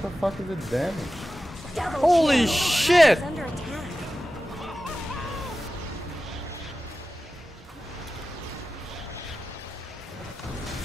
What the fuck is the damage? Double Holy kill. shit! Is under attack.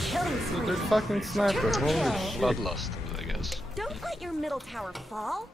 Killing Dude, spree. they're fucking sniper. Triple Holy kill. shit. Bloodlust, I guess. Don't let your middle tower fall.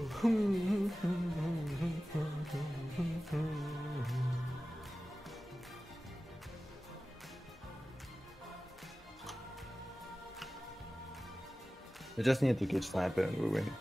We just need to catch sniper and we win.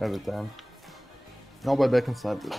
Every time. No buy back on sniper.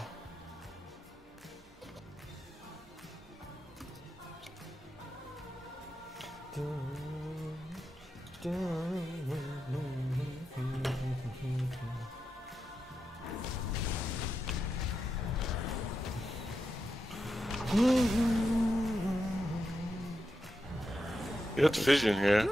You got vision here.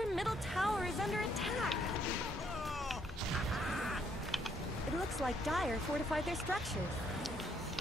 Looks like Dire fortified their structures.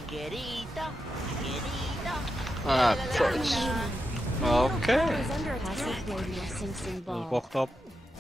Querida, querida. Ah, choice. Your Okay. tower is under attack. Passive blade will sing sing Well, ball. walked up.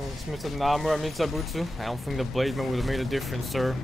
Oh, it's Mr. Namura Mitsabutsu. I don't think the blade man would have made a difference, sir.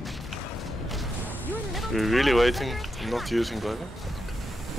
Your middle We're really waiting, under attack. not using Bible.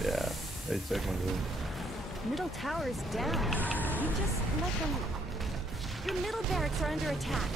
Yeah, 8 seconds. in. Middle tower is down. You just let them. Your middle barracks are under attack.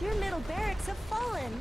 Your middle barracks have fallen.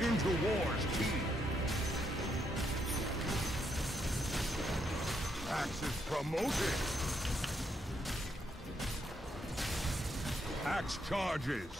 Into war's teeth. Axe is promoted. Axe charges.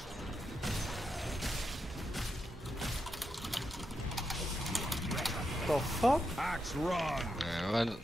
The fuck? Axe run. Yeah, why don't...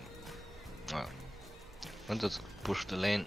Well, why don't push the lane?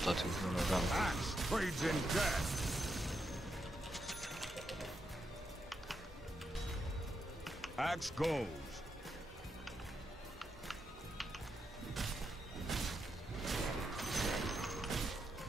Thought he was gonna run. Axe trades in death. Axe goes.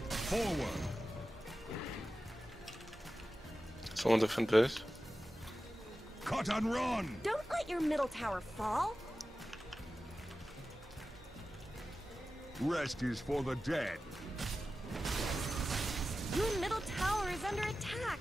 Forward. Someone different base. Cut and run. Don't let your middle tower fall. Rest is for the dead. Your middle tower is under attack.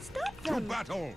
Stop To them. battle.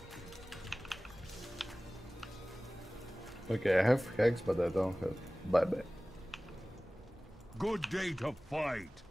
Okay, I have hacks, but I don't have buyback. Good day to fight.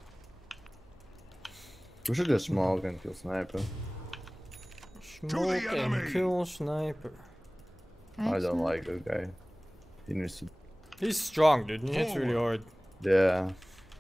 We should just smoke and kill sniper. Smoke and kill sniper. I don't like this guy. He needs to. He's strong, dude. He hits really hard. Yeah,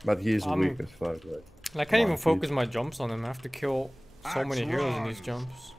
but he's Um, weak as fuck. Like, I can't even focus my jumps on him. I have to kill so many Axe heroes in these jumps.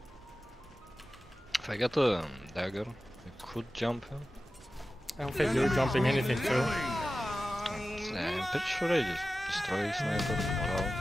If I get a dagger, I could jump him. I don't think you're jumping anything, sir. Yeah, I'm pretty sure I just destroy sniper morale.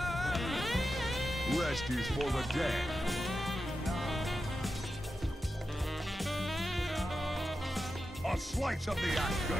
Rest is for the dead. A slice of the action.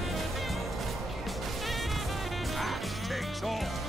Axe takes off.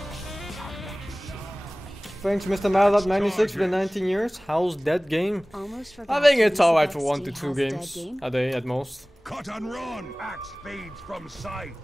Thanks, Mr. Malad 96 for the 19 years. How's that game? Almost I think it's alright for one to two games game. a day at most. Cut and run. Axe fades from sight.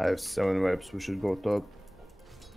I have seven webs. We should go top.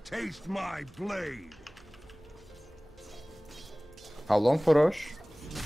Taste my blade. How long for Rush?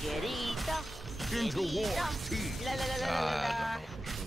Querida, Into la la la Ah, sure.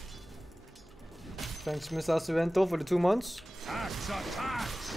Thanks, Mr. Acevento, for the two months. Axe attacks.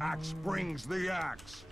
Axe brings the axe.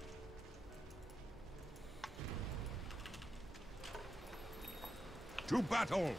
To battle.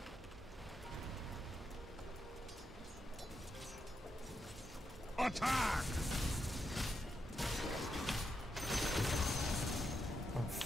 Attack.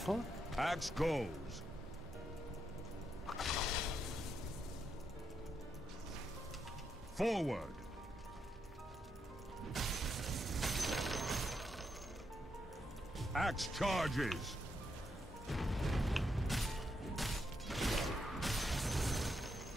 Fuck. Axe goes. Forward. Axe charges.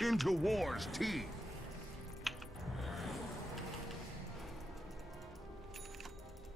Into war's teeth.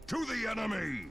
To the enemy.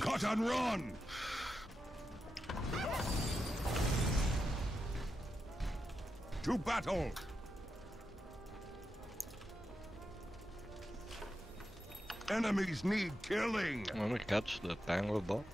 Cut and run. To battle. Enemies need killing. Let me catch the Pango bot.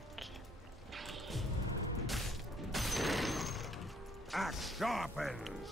Axe sharpens.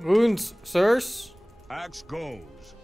Runes, sirs. Axe goes.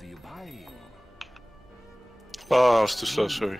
What are you buying? Oh, I was too slow, hmm. sorry.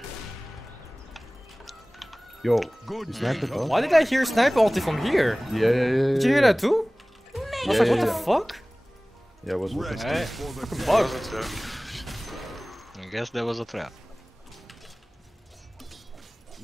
Yo, Good you sniped it data. Why did I hear sniper ulti from here? Yeah, yeah, yeah. yeah Did you hear that too? I was Yeah, like, what yeah, the fuck? Yeah, it was working. Rest Hey. is for the dead. Bug. I guess there was a trap.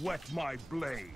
Wet my blade.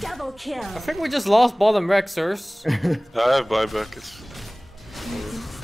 Double kill. I think we just lost bottom rack, sirs. I have buyback. It's.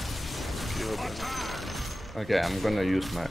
Okay, I'm gonna use my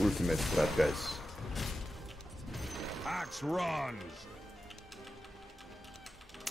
ultimate for that, guys. Axe runs.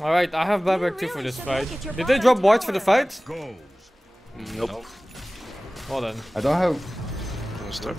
Alright, I have buyback too for this fight. look at your Did they drop wards for the fight? Goes. Nope. Well then. I don't have I'm start.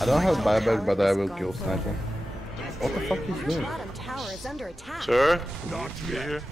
I don't have buyback, but I will kill sniper. What the fuck is Your doing? bottom tower is under attack. Sir? Not yet. here.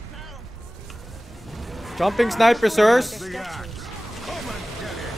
Jumping sniper, sirs. The axe. Come and get it.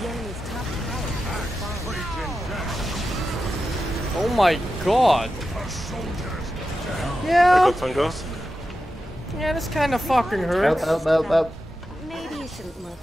The enemy's top tower is falling. Preaching death. Oh my god. Soldier's I Yeah, yeah, this kind of fucking Help, hurts. help, help, help. Maybe you shouldn't look.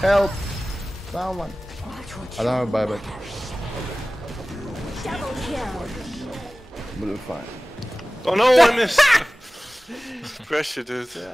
Help! Someone. Watch what I don't have a buyback, Double kill. but we're fine. Oh no, I missed! Pressure, dude. Your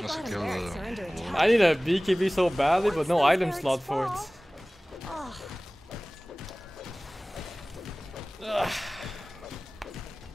That's a bottom kill, barracks are under attack. I need a BKB so badly, but no item slot for it. fall-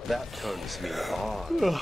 That turns me on.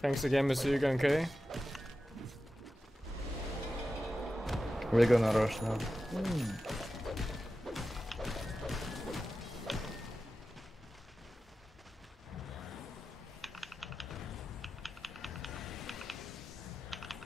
Thanks again, Mr. Yugan K. We're gonna rush now.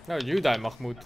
No, you die, Mahmoud.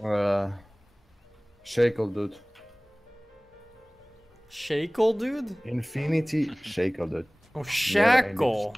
Uh, Shackle, dude. Shackle, dude? Infinity Shackle, dude. Oh, Shackle.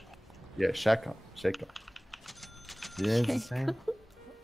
Yeah, Shackle. Shackle. You know what I'm saying?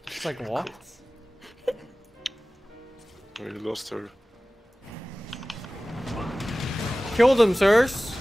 It's like, what? We lost her. Kill them, sirs.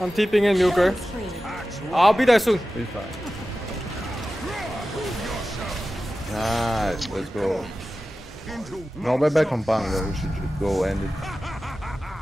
I'm tipping in, Nuker. spree. I'll be there soon. Be fine. Nice, let's go. Into No, we're back on Bang though, we should just go end it.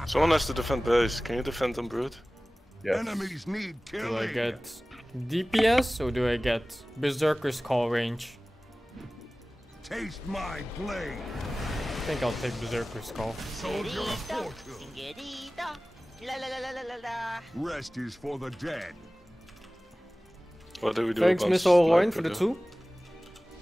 Someone has to defend base. Can you defend them, Brood? Yeah. enemies need Do I get DPS or do I get Berserker's call range? Taste my blade. I think I'll take Berserker's call. Soldier of fortune. Singerita. La la la la la la la. Rest is for the dead. What do we do Thanks, about Miss Olroin, for the two.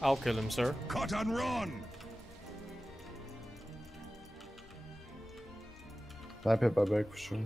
I'll kill him, sir. Cut and run. Sniper buyback for sure.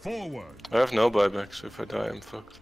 Forward. I have no buyback, so if I die, I'm fucked.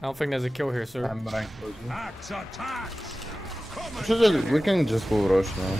I don't think there's a kill here, sir. I'm rank closing. Axe We and should get just- it. we can just go rush now.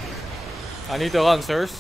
I need to run, sirs.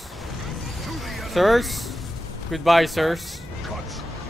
To the enemy. Sirs. Goodbye, sirs.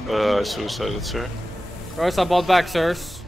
Uh, I suicided, sir. Sirs, I bought back, sirs.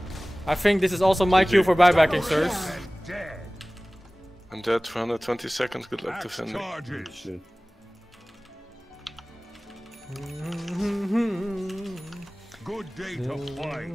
I think this is also my cue for buybacking, sirs. And dead. I'm dead for 120 seconds. Good luck Axe defending. charges. Shit. Good day to fight.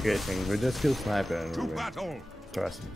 Okay, thing. We just kill sniper and To we battle. Trust me.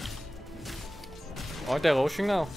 Aren't they rushing now?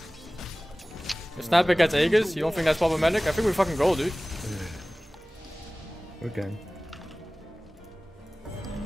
If sniper gets Aegis, you don't think that's problematic? I think we fucking go, dude. Okay.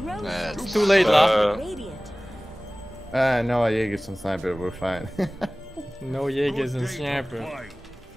Rose Uh, gold. Too late, lah. Uh, Radiant. Ah, no, Aegis and Sniper, we're fine. No Jaegers and Good Sniper.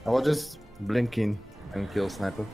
I will just blink in and kill Sniper.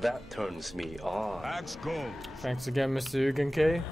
That turns me on. Axe goes. Thanks again, Mr. Ugen K.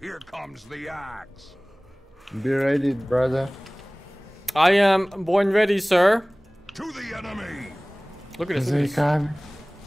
Here comes the axe. Be ready, brother. I am born ready, sir. To the enemy. Look at this. Is Look at this.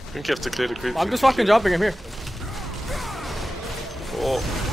I think you have to clear the creep. I'm just fucking jumping him here. Oh,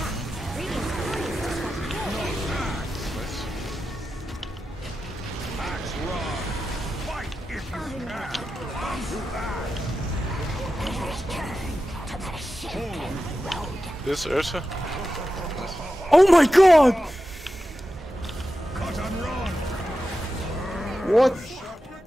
this Ursa. Oh my god! Cut and run. What?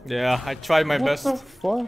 Yeah, I tried my What best. the fuck?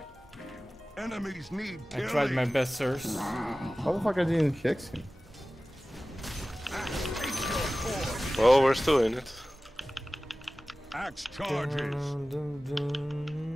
Enemies need I tried my best, sirs. How the fuck I didn't hex him? Well, we're still in it. Axe charges. That looks his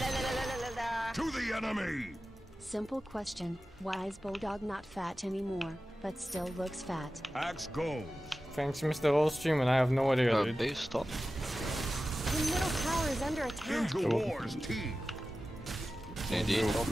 la la la la. To the enemy. Simple question. Why is Bulldog not fat anymore, but still looks fat? Axe goes. Thanks, Mr. Rollstream, and I have no idea, Uh, dude. base stop. Your middle tower is under attack. Into war's teeth. AD top.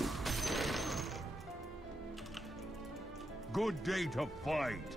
Good day to fight.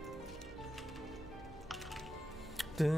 Get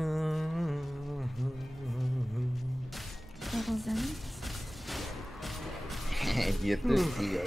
this deal.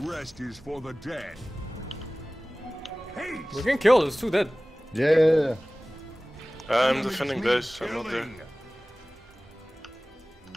Rest is for the dead. Haste. We can kill, it's too dead. Yeah. I'm defending need base. I'm not there.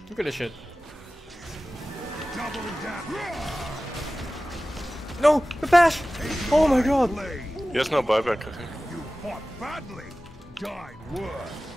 Look at this shit. Double down. No! The bash! Oh my god! Blade. He has no buyback, I think. You fought badly. Died worse.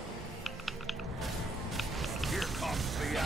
Here comes the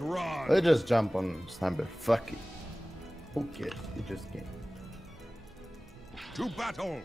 run. They just jump on Sniper. Fuck it. Okay, he just came. To battle.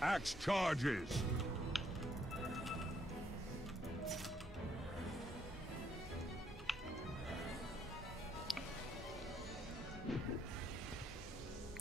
Axe charges.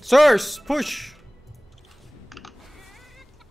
Sirs! Push!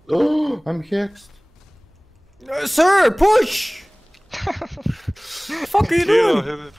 Oh, I'm hexed. Uh, sir! Push! fuck are you Kilo doing?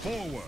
Forward.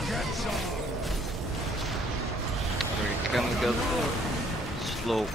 Get some. We can get slow.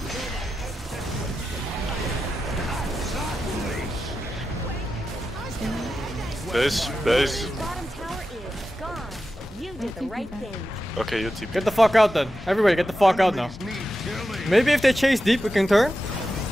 Right thing. Okay, you TP. Get the fuck out then. Everybody get the fuck out now. Enemies need killing. Maybe if they chase deep we can turn.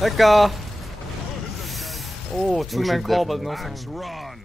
Like uh... Oh, two man call but no Axe sound.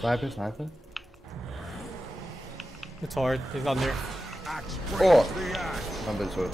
Sniper, sniper. It's hard, he's not near. Oh. breaks the axe. I'm bit short.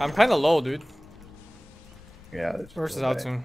I'm kinda low, dude. Yeah, that's Versus out soon.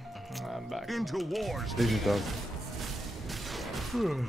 I'm back. Into war's Vision dog. Hmm.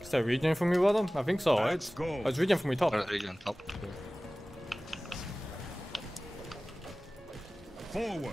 Is that regen for me bottom? I think so, right? Let's go. Oh, it's regen for me top. Or region top. Forward.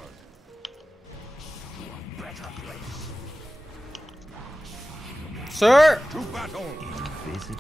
Sir! To battle.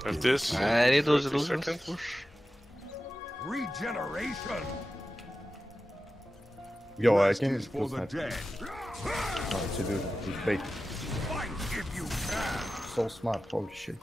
Have this. I need those 30 illusions. Push. Regeneration. Yo, I can is for kill the sniper. dead. Oh, it's a dude. He's bait. So smart. Holy shit.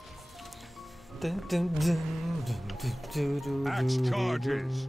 Axe charges.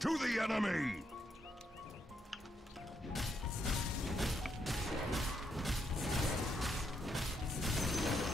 To the enemy.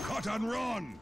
Cut and run.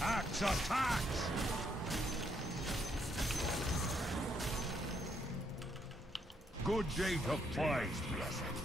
Axe attacks. Good day to fight.